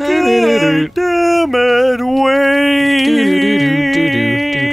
Damn it,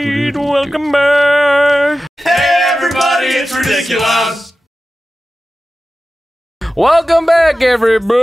Wade. Welcome back. Everybody, it's Ridiculoud. Welcome back, everybody.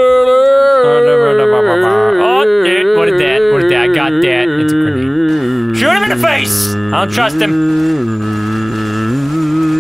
Oh, dude, what is that? What is that? I got that. It's a grenade. Shoot him in the face. I don't trust him.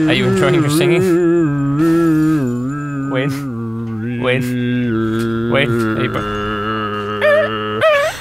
Are you enjoying your singing? Wade? Hey, bro.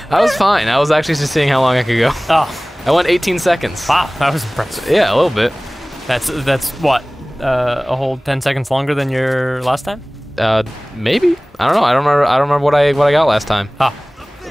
I was fine. I was actually just seeing how long I could go. Oh, I went 18 seconds. wow, that was impressive. Yeah, a little bit. That's that's what uh, a whole ten seconds longer than your last time. Uh, maybe. I don't know. I don't remember. I don't remember what I what I got last time. Ah,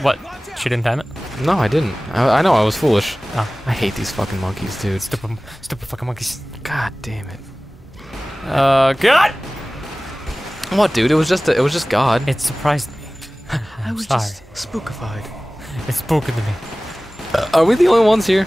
what? She didn't time it. No, I didn't. I, I know. I was foolish. Ah, I hate these fucking monkeys, dude. stupid, stupid fucking monkeys. God damn it. Uh, God! What, dude? It was just. A, it was just God. It surprised me. I'm was sorry. just spookified. It spoken to me. Uh, are we the only ones here?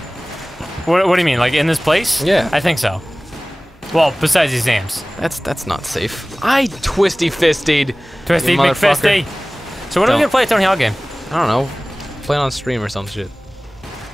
What, what do you mean? Like in this place? Yeah. I think so. Well, besides these names. That's that's not safe. I twisty fisted. Twisty You. McFisty. So when are we gonna play a Tony Hawk game? I don't know. Playing on stream or some shit.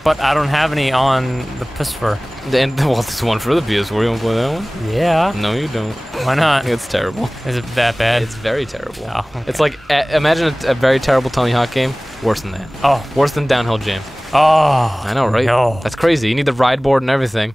But I don't have any on the PS4. And well, there's one for the PS4. You want to play that one? Yeah. No, you don't. Why not? It's terrible. Is it that bad? It's very terrible. Oh, okay. It's like a, imagine a, a very terrible Tony Hawk game. Worse than that. oh. Worse than Downhill Jam. Oh. I know, right? No. That's crazy. You need the ride board and everything.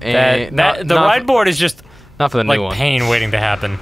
That, And that, not, the not, ride board is just Not for the like new one. pain waiting to happen.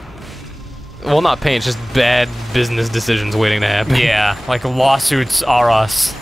Well, not pain. It's just bad business decisions waiting to happen. Yeah, like lawsuits are us.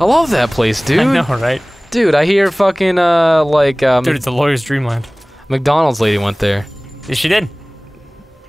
I love that place, dude. I know, right? Dude, I hear fucking uh like um, Dude, it's a lawyer's dreamland. McDonald's lady went there. Yes, she did.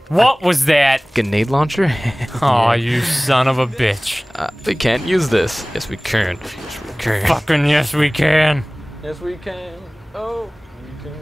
What was that? Grenade launcher? Aw, you son of a bitch. uh, we can't use this. Yes, we can. Yes, we can. Fucking yes, we can. Yes, we can. Oh, we can.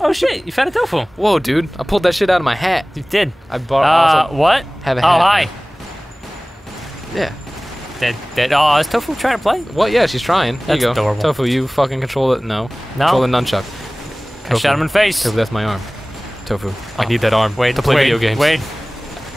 Oh shit, you found a tofu. Whoa, dude! I pulled that shit out of my hat. You did. I bought. Uh, also what? have a Oh, hi. now. Yeah. That, that, oh, is Tofu trying to play? Well, yeah, she's trying. There That's you go. adorable. Tofu, you fucking control it. No. No. Control the nunchuck. I shot him in the face. Tofu, that's my arm. Tofu. I Oh. need that arm Wait, to play wait, video games. Wait,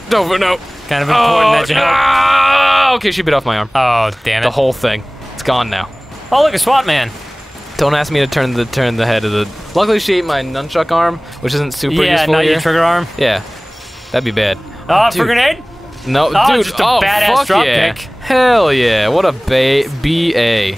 Tofu, no. kind of important Oh, that you no! Okay, she bit off my arm. Oh, damn it. The whole thing. It's gone now. Oh, look, a SWAT man. Don't ask me to turn the turn the head of the. Luckily, she ate my nunchuck arm, which isn't super Yeah, useful not here. your trigger arm. yeah, that'd be bad. Oh, Dude. for grenade? No, Oh, dude. just a oh, badass fuck drop yeah. kick. Hell yeah! What a ba- ba.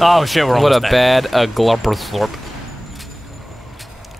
Oh, shit, we're on the bad. What a bad uh, glurper.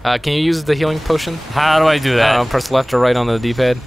Uh, can you use the healing potion? How do I do that? Uh, press left or right on the D-pad,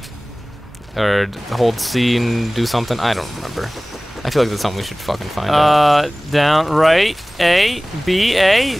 or hold C and do something. I don't remember. I feel like that's something we should fucking find out. Uh, down, right, A, B, A,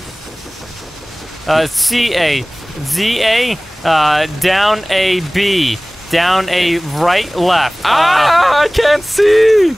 uh, C, A, Z, A, uh, down, A, B, down, A, right, left. Uh, Ah, I can't see.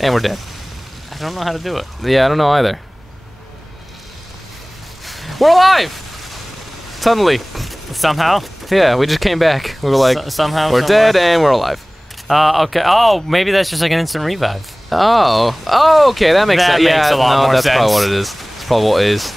And we're dead. I don't know how to do it. Yeah, I don't know either. We're alive! Suddenly. Somehow? Yeah, we just came back. We were like, S- somehow, we're somewhere. dead and we're alive. Uh, okay. Oh, maybe that's just like an instant revive. Oh. Oh, okay, that makes That sense. makes yeah, a lot no, more that's probably what it is. It's probably what it is.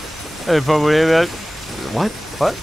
What? What?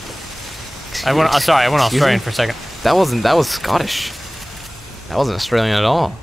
I went. Uh, sorry, I went Excuse Australian me? for a second. That wasn't, that was Scottish. That wasn't Australian at all.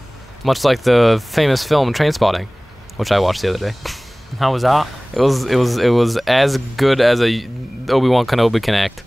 Much like the famous film Trainspotting, which I watched the other day. How was that? It was, it was, it was as good as a Obi-Wan Kenobi can act.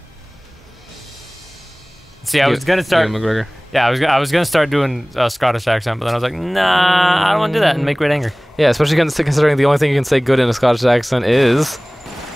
See, I was gonna start. Ewan McGregor. Yeah, I was. I was gonna start doing a Scottish accent, but then I was like, Nah, I don't want to do that and make great anger. Yeah, especially considering the only thing you can say good in a Scottish accent is,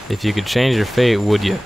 if you could change your fate, would you?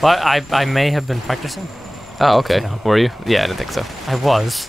Well, I, I may have been practicing. Oh, okay. No. Were you? Yeah, I didn't think so. I was.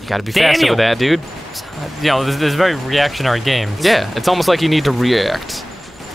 You gotta be faster with that, dude. You know, there's, there's very reactionary game. Yeah, it's almost like you need to react.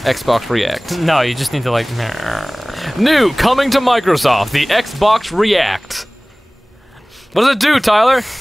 Xbox React. No, you just need to like. New, coming to Microsoft, the Xbox React. What does it do, Tyler?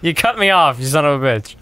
You cut me off, you son of a bitch.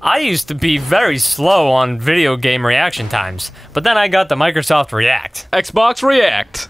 I used to be very slow on video game reaction times, but then I got the Microsoft React. Xbox React.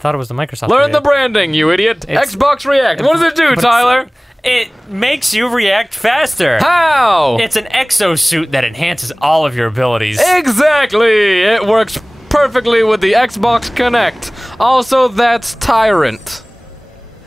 I thought it was the Microsoft. Learn the branding, you idiot. It's- Xbox React. What does it do, Tyler? It makes you react faster. How? It's an exosuit that enhances all of your abilities. Exactly! It works perfectly with the Xbox Kinect. Also, that's Tyrant.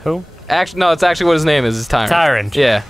Who? Actually, no, it's actually what his name is. Is Tyrant. Tyrant. Yeah,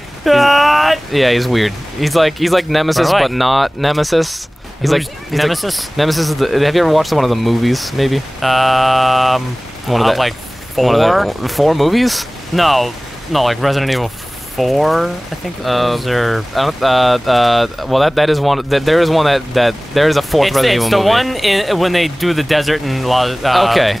Ah, yeah, he's weird. He's like he's like Nemesis, but not Nemesis. He's who's like he's Nemesis. Like, Nemesis is the. Have you ever watched one of the movies? Maybe um, one of uh, the like four. one of the four movies. No, no, like Resident Evil Four, I think was, or I don't, uh, uh, well, that that is one. That there is one that that there is a fourth it's, Resident it's Evil the movie. one in, when they do the desert in La. Uh, Okay, all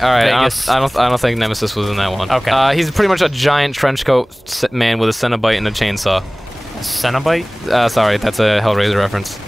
right. I don't, I don't. I don't think Nemesis was in that one. Okay. Uh, he's pretty much a giant trench coat man with a Cenobite and a chainsaw. A Cenobite. Uh, sorry, that's a Hellraiser reference.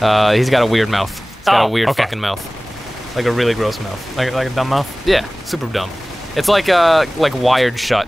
Uh, he's got a weird mouth. He's got Oh, a weird okay. fucking mouth, like a really gross mouth. Like like a dumb mouth. Yeah, super dumb. It's like uh like wired shut.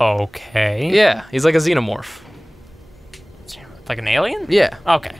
Okay. Yeah, he's like a xenomorph. Like an alien. Yeah, Okay.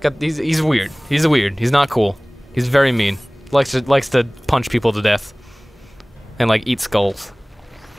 got he's he's weird. He's weird. He's not cool. He's very mean. Likes to likes to punch people to death. And like eat skulls.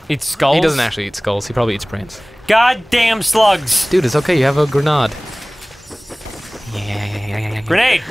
Eat skulls. He doesn't actually eat skulls. He probably eats brains. Goddamn slugs. Dude, it's okay. You have a grenade. Grenade.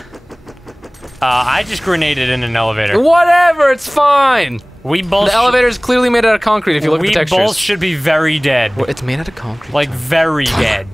Uh, I just grenaded in an elevator. Whatever, it's fine. We both. The elevator is clearly made out of concrete if you look at we the textures. both should be very dead. Well, it's made out of concrete. Like very dead.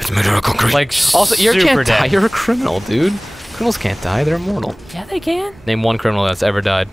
it's made out of concrete. Like also, you super can't die. dead. You're a criminal, dude. Criminals can't die. They're immortal. Yeah, they can. Name one criminal that's ever died.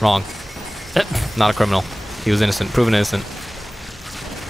Wrong. Not a criminal. He was innocent. Proven innocent.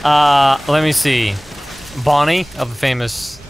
Uh, let me see. Bonnie of the famous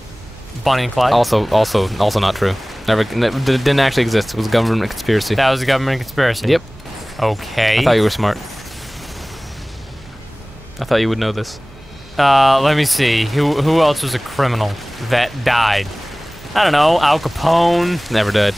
Bonnie and Clyde. Also, also, also not true. Never, ne- didn't actually exist. It was a government conspiracy. That was a government conspiracy. Yep. Okay. I thought you were smart. I thought you would know this. Uh, let me see. Who who else was a criminal that died? I don't know. Al Capone. Never died.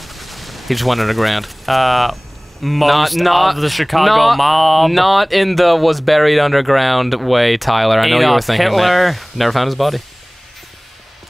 He just went underground. Uh, most not, not of the Chicago not, mob. Not in the was buried underground way, Tyler. I know you were thinking Hitler. that. Never found his body.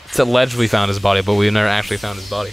It's alleged we found his body, but we never actually found his body.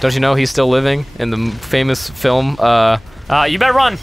Don't you know he's still living in the famous film? Uh, Uh, you better run.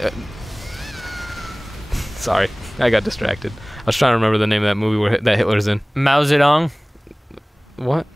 sorry, I got distracted. I was trying to remember the name of that movie where that Hitler's in. Mao Zedong. What?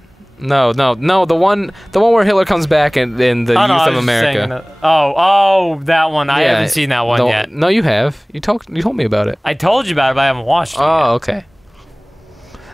No, no, no. The one, the one where Hitler comes back in, in the oh, no, Youth I of was just saying America. that- Oh, oh, that one. I haven't seen that one No- yet. No, you have. You talked. You told me about it. I told you about it, but I haven't watched it. Oh, okay.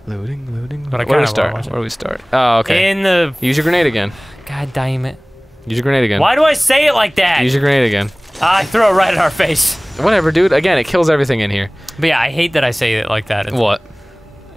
Loading, loading. But I Where do we start? wanna watch it. Where do we start? Oh, okay. In the. Use your grenade again. God damn it. Use your grenade again. Why do I say it like that? Use your grenade again. Ah, I throw it right at our face. Whatever, dude. Again, it kills everything in here. But yeah, I hate that I say it like that. It's, What?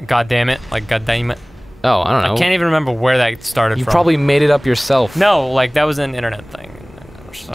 God damn it. Like, god damn it. Oh, I don't know. I can't even remember where that started you from. probably made it up yourself. No, like, that was an internet thing.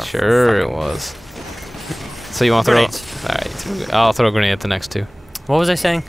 Sure, it was. So you want to throw? Grenades. All right. I'll throw a grenade at the next two. What was I saying?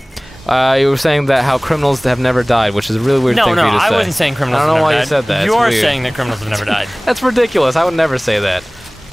Uh, you were saying that how criminals have never died, which is a really weird No, thing no, for you to I say. wasn't saying criminals I don't have know never why you said that. You're saying that criminals have never died. That's ridiculous. I would never say that.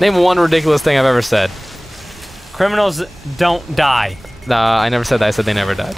Name one ridiculous thing I've ever said. criminals don't die. Uh, I never said that. I said they never died.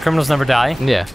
Criminals never die. Yeah.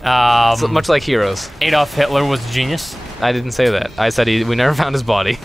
Um, So much like heroes. Adolf Hitler was a genius. I didn't say that. I said he, we never found his body.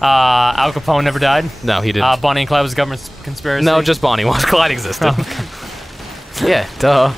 Uh, Al Capone never died. No, he didn't. Uh, Bonnie and Clyde was a government conspiracy. no, just Bonnie. Was Clyde existed. Yeah, duh. All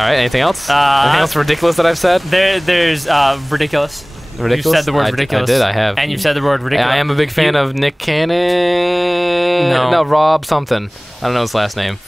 right. Anything else? Uh, anything else ridiculous that I've said? there, there's uh, ridiculous. Ridiculous. You said the word I ridiculous. I did. I have. And you've said the word ridiculous. I am a big fan You- of Nick Cannon. No. No, Rob something. I don't know his last name.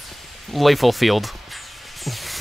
Leiffelfield.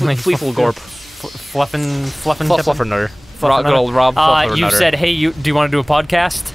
Like, Fleeffelgorp. Fluffin, Fluffin, Fluff Tippin? Fluffernutter. Ro- Good old Rob Uh, you said, hey, you do you want to do a podcast?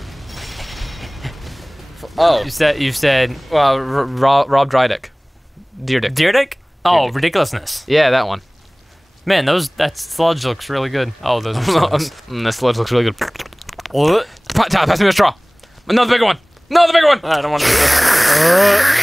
Oh, You said, you said, well, R- Rob, Rob Dyrdek. Deer Dick. Deer Dick? Oh, Dick. ridiculousness. Yeah, that one. Man, those that sludge looks really good. Oh, those are slugs. Mm, this sludge looks really good. What? Pa- Tyler, pass me a straw. Another bigger one. Another bigger one. I don't want to do this.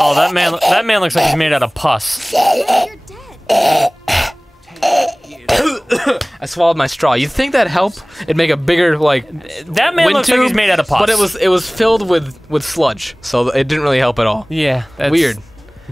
Oh, that man! That man looks like he's made out of pus. You're dead. I swallowed my straw. You'd think that'd help? It'd make a bigger like That man looks like tube, he's made out of pus. But it was it was filled with with sludge, so it didn't really help at all. yeah, that's Weird.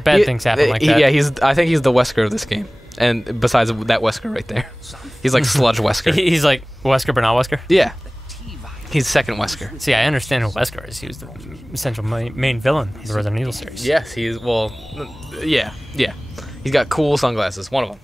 Bad He- things happen like he- that. Yeah, he's. I think he's the Wesker of this game. And besides that Wesker right there, he's like sludge Wesker. He's like Wesker, but not Wesker. yeah, he's second Wesker. See, I understand who Wesker is. He was the essential main, main villain of the Resident Evil series. Yes, he's well. Yeah, yeah. He's got cool sunglasses. One of them.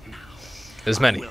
There's many.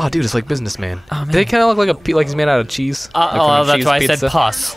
Oh, dude, it's like businessman. Oh, man. They kind of look like a pe- like he's made out of cheese. Uh, Like oh, a that's cheese why I said pus.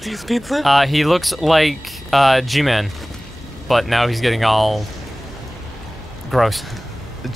Cheese pizza. Uh, he looks like uh, G-Man, but now he's getting all gross.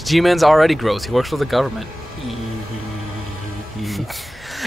G-Man's already gross. He works for the government. and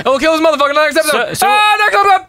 we'll kill this motherfucker in the next episode. So- so- ah, next episode.